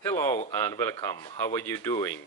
Hello and welcome. How are you doing?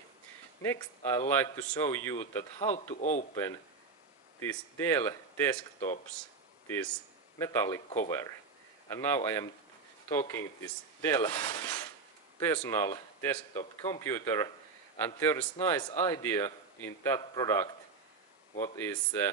Next I'd like to show you that how to open this Dell desktops this metallic cover. And now I am talking this Dell personal desktop computer and there is nice idea in that product what is uh,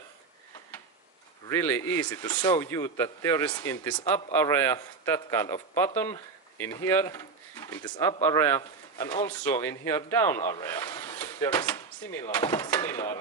really easy to show you that there is in this up area that kind of button in here in this up area and also in here down area. There is similar similar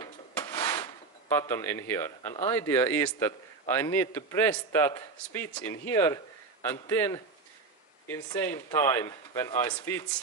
button in here. And idea is that I need to press that switch in here and then in same time when I switch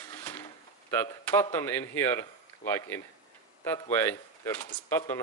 that button in here like in that way there's this button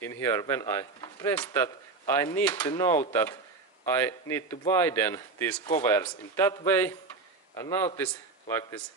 in here. When I press that I need to know that I need to widen these covers in that way. And now this like this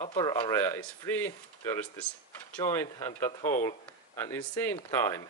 upper area is free. There is this joint and that hole. And in the same time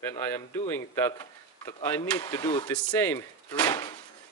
when I am doing that that I need to do the same trick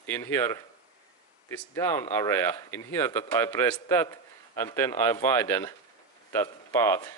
in here this down area in here that I press that and then I widen that part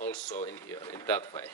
also in here in that way.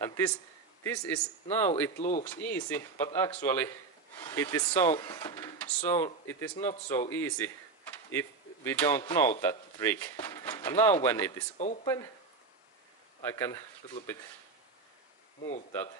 And this this is now it looks easy but actually it is so so it is not so easy if we don't know that trick. And now when it is open I can a little bit move that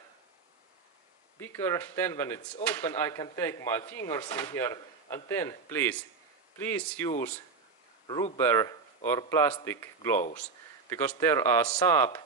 bigger. Then when it's open I can take my fingers in here and then please please use rubber or plastic gloves because there are sharp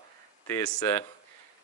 these uh,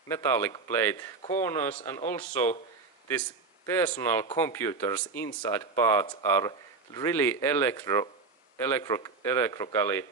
metallic plate corners and also this personal computers inside parts are really electro, electro, electrically,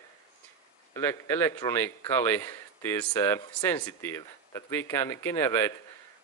elec electronically this uh, sensitive that we can generate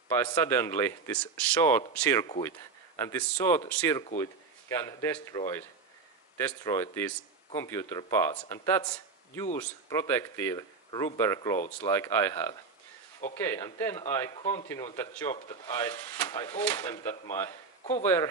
by suddenly this short circuit and this short circuit can destroy destroy these computer parts and that's use protective rubber clothes like I have. Okay, and then I continue that job that I, I open that my cover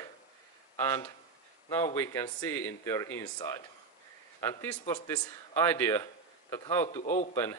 and now we can see in there inside. And this was this idea that how to open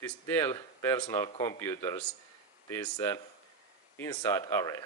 this Dell personal computers this uh, inside area.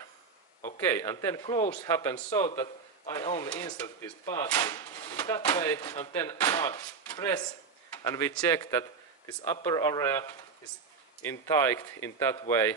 Okay, and then close happens so that I only insert this part in that way and then hard press and we check that this upper area is intact in that way.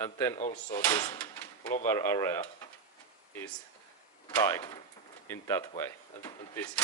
And then also this lower area is tight in that way. And, and this.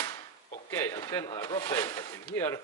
Okay and then I rotate that in here.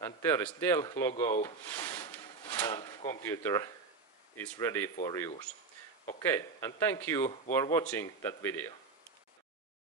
And there is Dell logo. And computer is ready for use. Okay and thank you for watching that video